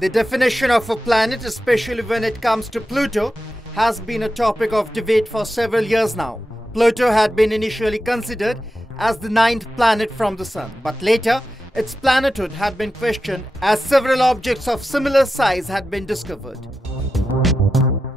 The definition of a planet, especially when it comes to Pluto, has been a topic of debate for several years now. Pluto had been initially considered as the ninth planet from the Sun, but later its planethood had been questioned as several objects of similar size had been discovered.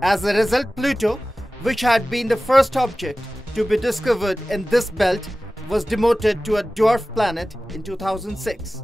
As a result, Pluto, which had been the first object to be discovered in this belt, was demoted to a dwarf planet in 2006.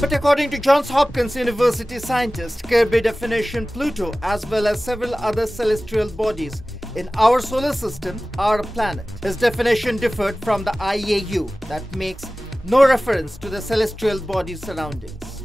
But according to Johns Hopkins University scientist, Kirby definition Pluto as well as several other celestial bodies in our solar system are a planet. His definition differed from the IAU that makes no reference to the celestial body surroundings.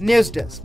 News Desk